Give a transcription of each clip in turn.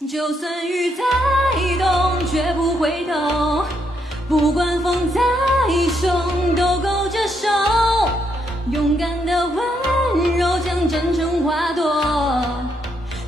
就算雨再大，绝不回头。不管风再凶，都勾着手。勇敢的温柔，将真诚花朵。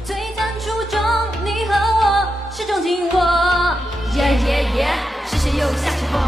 璀璨初衷，你和我是种经过。耶耶耶！是谁又下起风，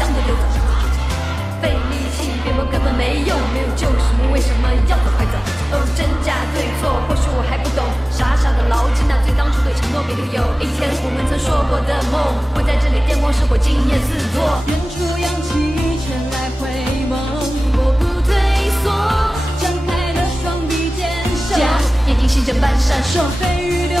眼睛星辰般闪烁，飞雨流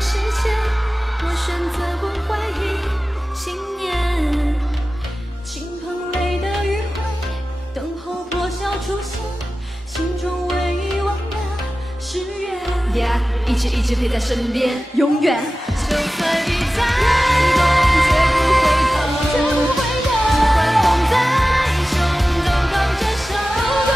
实现，我选择不怀疑信念。倾盆泪的余晖，等候破晓出现，心中唯一忘的誓言。Yeah，一直一直陪在身边，永远，就算一